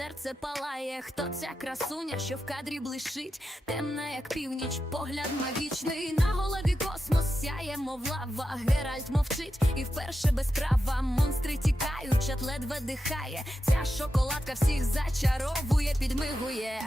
серце палає. Хто ця красуня, що в кадрі блищить? Темна, як північ, погляд магічний. На голові космос сяє, мов лава. Геральт мовчить, і вперше без права. Монстри тікають, чат ледве дихає. Ця шоколадка всіх зачаровує, підмигує.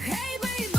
Гей, бейба,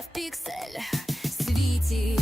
в піксель світі.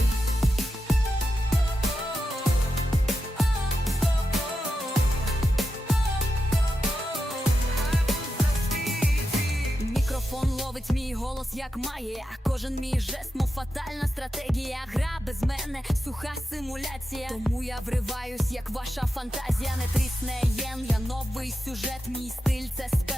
Мікрофон ловить мій голос, як має. Кожен мій жест, мов фатальна стратегія. Гра без мене, суха симуляція. Тому я вриваюсь, як ваша фантазія. Не трісне єн, я новий сюжет. Мій стиль це спел,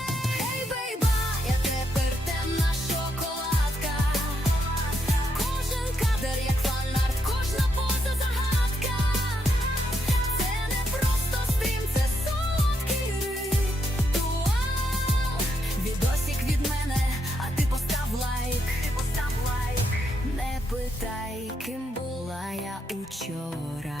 учора.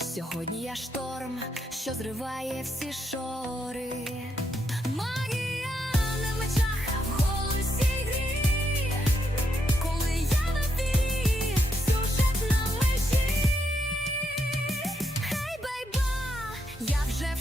Сьогодні я шторм, що зриває всі шори.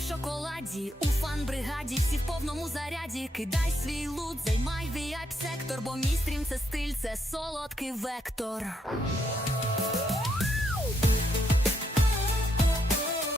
Шоколаді, у фан-бригаді, всі в повному заряді. Кидай свій лут, займай VIP сектор, бо мій стрім це стиль, це солодкий вектор.